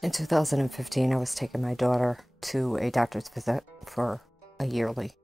In 2015, I was taking my daughter to a doctor's visit for a yearly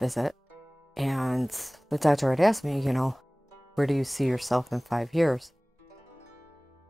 visit. And the doctor had asked me, you know, where do you see yourself in five years?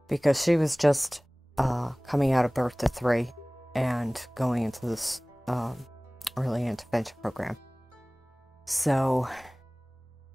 Because she was just uh, coming out of birth to three and going into this um, early intervention program. So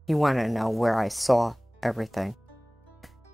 he wanted to know where I saw everything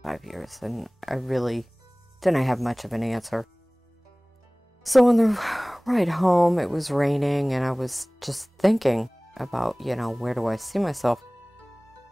five years, and I really didn't have much of an answer. So on the ride home, it was raining, and I was just thinking about, you know, where do I see myself?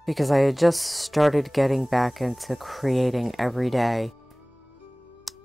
Because I had just started getting back into creating every day.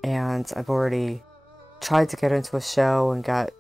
And I've already tried to get into a show and got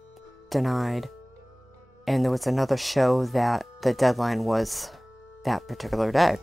denied. And there was another show that the deadline was that particular day.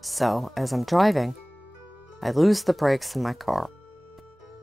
So as I'm driving, I lose the brakes in my car.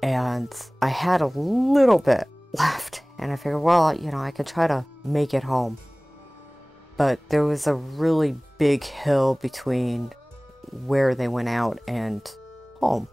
And I had a little bit left. And I figured, well, you know, I could try to make it home. But there was a really big hill between where they went out and home.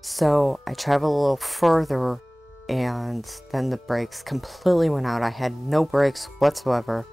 So I traveled a little further and then the brakes completely went out. I had no brakes whatsoever.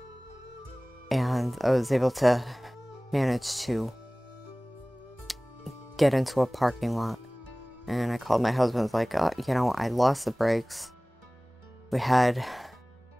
And I was able to manage to get into a parking lot. And I called my husband, was like, oh, you know, I lost the brakes. We had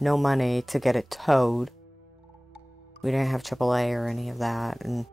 no money to get it towed. We didn't have AAA or any of that. And,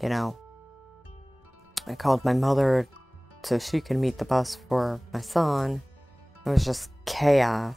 you know, I called my mother so she could meet the bus for my son. It was just chaos.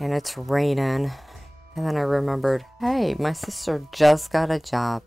And it's raining. And then I remembered, hey, my sister just got a job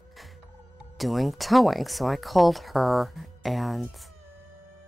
doing towing. So I called her and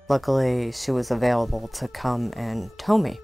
luckily she was available to come and tow me.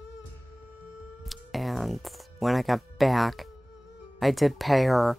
And when I got back, I did pay her.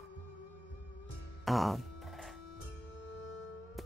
Um,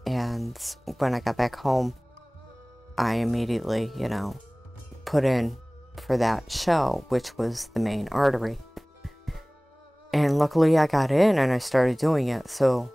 and when I got back home, I immediately, you know, put in for that show, which was the main artery. And luckily I got in and I started doing it. So,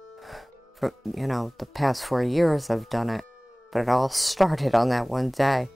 for, you know, the past four years I've done it. But it all started on that one day.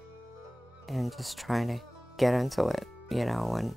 And just trying to get into it, you know, and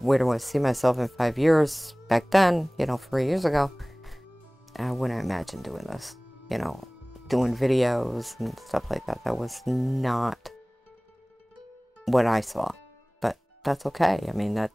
where do I see myself in five years? Back then, you know, four years ago, I wouldn't imagine doing this, you know, doing videos and stuff like that. That was not what I saw. But that's okay. I mean, that,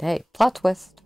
hey, plot twist.